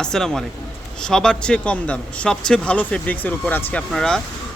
আসসালামু আলাইকুম। সবার চেয়ে কম দামে, সবচেয়ে ভালো ফেব্রিক্সের উপর আজকে আপনারা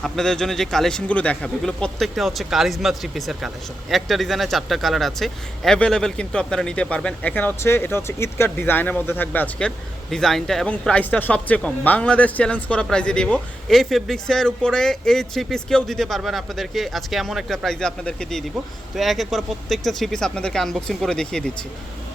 আপনাদের জন্য যে কালেকশনগুলো দেখাবে, এগুলো প্রত্যেকটা হচ্ছে কারিজমা থ্রি পিসের কালেকশন একটা ডিজাইনে চারটা কালার আছে অ্যাভেলেবেল কিন্তু আপনারা নিতে পারবেন। এখানে হচ্ছে, এটা হচ্ছে ঈদকার ডিজাইনের মধ্যে থাকবে আজকের ডিজাইনটা এবং প্রাইসটা সবচেয়ে কম। বাংলাদেশ চ্যালেঞ্জ করা প্রাইজে দিব। এই ফেব্রিক্সের উপরে এই থ্রি পিস কেউ দিতে পারবে না আপনাদেরকে। আজকে এমন একটা প্রাইজে আপনাদেরকে দিয়ে দিব। তো এক এক করে প্রত্যেকটা থ্রি পিস আপনাদেরকে আনবক্সিং করে দেখিয়ে দিচ্ছি।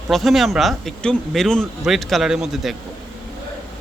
প্রথমে আমরা একটু মেরুন রেড কালারের মধ্যে দেখব।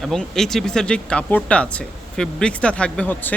এবং এই থ্রি পিসের যে কাপড়টা আছে ফেব্রিক্সটা থাকবে হচ্ছে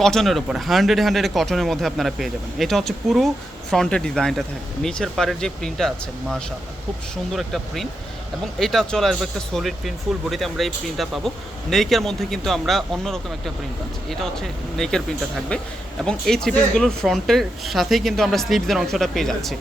কটনের উপরে হান্ড্রেড হান্ড্রেড কটনের মধ্যে আপনারা পেয়ে যাবেন। এটা হচ্ছে পুরো ফ্রন্টের ডিজাইনটা থাকবে। নিচের পাড়ের যে প্রিন্টটা আছে, মাশাআল্লাহ, খুব সুন্দর একটা প্রিন্ট এবং এটা চলে আসবে একটা সলিড প্রিন্ট ফুল বডিতে আমরা এই প্রিন্টটা পাবো। নেকের মধ্যে কিন্তু আমরা অন্যরকম একটা প্রিন্ট পাচ্ছি। এটা হচ্ছে নেকের প্রিন্টটা থাকবে। এবং এই থ্রি পিসগুলোর ফ্রন্টের সাথেই কিন্তু আমরা স্লিভসের অংশটা পেয়ে যাচ্ছি।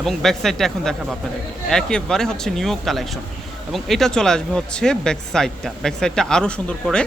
এবং ব্যাক সাইডটা এখন দেখাবো আপনাদেরকে। একেবারে হচ্ছে নিউ কালেকশন এবং এটা চলে আসবে হচ্ছে ব্যাক সাইডটা ব্যাক সাইডটা আরও সুন্দর করে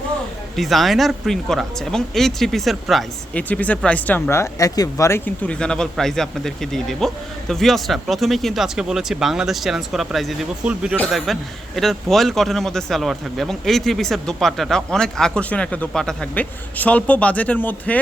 ডিজাইনার প্রিন্ট করা আছে এবং এই থ্রি পিসের প্রাইস এই থ্রি পিসের প্রাইসটা আমরা একেবারে কিন্তু রিজনেবল প্রাইসে আপনাদেরকে দিয়ে দেবো। তো ভিওসরা প্রথমেই কিন্তু আজকে বলেছি বাংলাদেশ চ্যালেঞ্জ করা প্রাইসে দেবো। ফুল ভিডিওটা দেখবেন, এটা ভয়েল কটনের মধ্যে সালোয়ার থাকবে এবং এই থ্রি পিসের দোপাট্টাটা অনেক আকর্ষণীয় একটা দোপাট্টা থাকবে। স্বল্প বাজেটের মধ্যে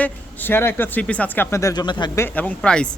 সেরা একটা থ্রি পিস আজকে আপনাদের জন্য থাকবে এবং প্রাইস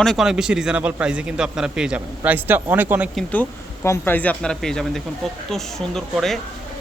অনেক অনেক বেশি রিজনেবল প্রাইসে কিন্তু আপনারা পেয়ে যাবেন। প্রাইসটা অনেক অনেক কিন্তু কম প্রাইসে আপনারা পেয়ে যাবেন। দেখুন কত সুন্দর করে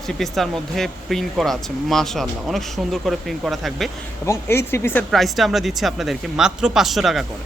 থ্রি পিসটার মধ্যে প্রিন্ট করা আছে, মাশাআল্লাহ। অনেক সুন্দর করে প্রিন্ট করা থাকবে। এবং এই থ্রি পিসের প্রাইসটা আমরা দিচ্ছি আপনাদেরকে মাত্র পাঁচশো টাকা করে।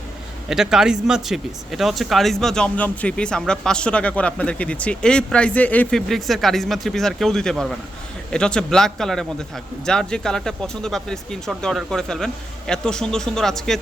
এটা কারিজমা থ্রি পিস এটা হচ্ছে কারিজমা জমজম থ্রি পিস আমরা পাঁচশো টাকা করে আপনাদেরকে দিচ্ছি। এই প্রাইসে এই ফেব্রিক্সের কারিজমা থ্রি পিস আর কেউ দিতে পারবে না। এটা হচ্ছে ব্ল্যাক কালারের মধ্যে থাকবে। যার যে কালারটা পছন্দ হবে, আপনি স্ক্রিনশট দিয়ে অর্ডার করে ফেলবেন। এত সুন্দর সুন্দর আজকে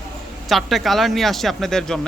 চারটে কালার নিয়ে আসছি আপনাদের জন্য।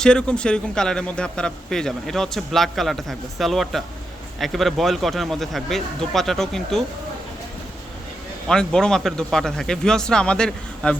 সেরকম সেরকম কালারের মধ্যে আপনারা পেয়ে যাবেন। এটা হচ্ছে ব্ল্যাক কালারটা থাকবে। সালোয়ারটা একেবারে বয়েল কটনের মধ্যে থাকবে। দোপাটাটাও কিন্তু অনেক বড় মাপের দোপাটা থাকে। ভিউয়ার্সরা আমাদের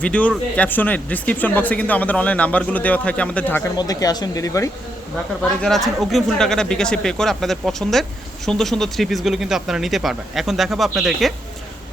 ভিডিওর ক্যাপশনে ডিসক্রিপশন বক্সে কিন্তু আমাদের অনলাইন নাম্বারগুলো দেওয়া থাকে। আমাদের ঢাকার মধ্যে ক্যাশ অন ডেলিভারি ঢাকার বাইরে যারা আছেন, অগ্রিম ফুল টাকাটা বিকাশে পে করে আপনাদের পছন্দের সুন্দর সুন্দর থ্রি পিসগুলো কিন্তু আপনারা নিতে পারবেন। এখন দেখাবো আপনাদেরকে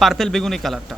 পার্পেল বেগুনি কালারটা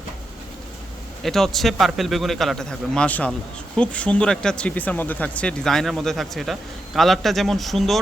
এটা হচ্ছে পার্পেল বেগুনি কালারটা থাকবে, মাশাআল্লাহ। খুব সুন্দর একটা থ্রি পিসের মধ্যে থাকছে ডিজাইনের মধ্যে থাকছে এটা। কালারটা যেমন সুন্দর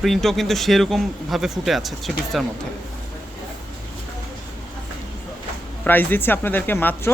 প্রিন্টও কিন্তু সেরকমভাবে ফুটে আছে থ্রি পিসটার মধ্যে। প্রাইস দিচ্ছি আপনাদেরকে মাত্র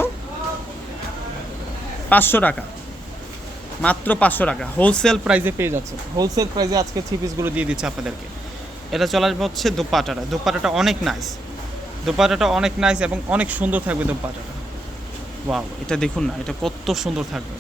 পাঁচশো টাকা। মাত্র পাঁচশো টাকা। হোলসেল প্রাইসে পেয়ে যাচ্ছে হোলসেল প্রাইসে আজকে থ্রি পিসগুলো দিয়ে দিচ্ছে আপনাদেরকে। এটা চলে আসবে হচ্ছে দোপাটাটা। দোপাটাটা অনেক নাইস দোপাটাটা অনেক নাইস এবং অনেক সুন্দর থাকবে দোপাটাটা। ওয়াও, এটা দেখুন না, এটা কত সুন্দর থাকবে।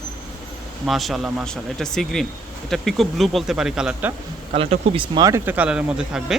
মাশাল্লাহ মাশাল্লাহ এটা সি গ্রিন এটা পিকো ব্লু বলতে পারি কালারটা কালারটা খুব স্মার্ট একটা কালারের মধ্যে থাকবে।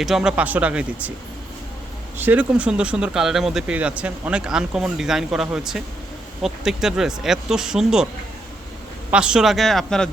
এটাও আমরা পাঁচশো টাকায় দিচ্ছি। সেরকম সুন্দর সুন্দর কালারের মধ্যে পেয়ে যাচ্ছেন। অনেক আনকমন ডিজাইন করা হয়েছে। প্রত্যেকটা ড্রেস এত সুন্দর। পাঁচশো টাকায় আপনারা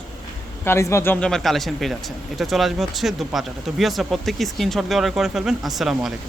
কারিজমা জমজমের কালেকশন পেয়ে যাচ্ছেন। এটা চলে আসবে হচ্ছে দুপাটাটা। তো ভিউসরা প্রত্যেকেই স্ক্রিনশট দিয়ে অর্ডার করে ফেলবেন। আসসালামু আলাইকুম।